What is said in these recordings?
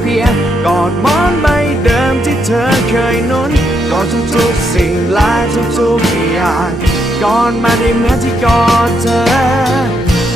เพียงกอดมอนใบเดิมที่เธอเคยนุนกอดทุกๆสิ่งและทุกๆอย่างกอดมาได้เหมือนที่กอดเธอ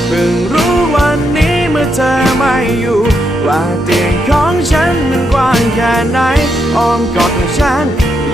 เพิ่งรู้วันนี้เมื่อเธอไม่อยู่ ว่าเตียงของฉันมันกว้างแค่ไหนอ้อมกอดของฉัน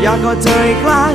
อยากกอดเธออีกครั้ง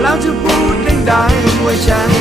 แล้วจะพูดดังๆว่าฉัน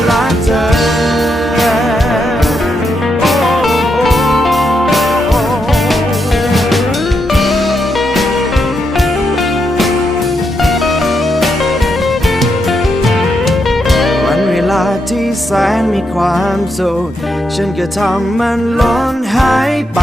ที่แสนมีความสุขฉันก็ทำมันล้นหายไป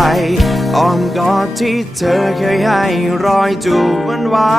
อ้อมกอดที่เธอเคยให้รอยจูบวันวา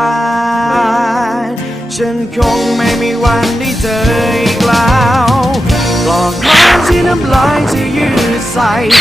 นฉันคงไม่มีวันได้เจออีกแล้วกลอกน้ำที่น้ำลายที่ยืดใส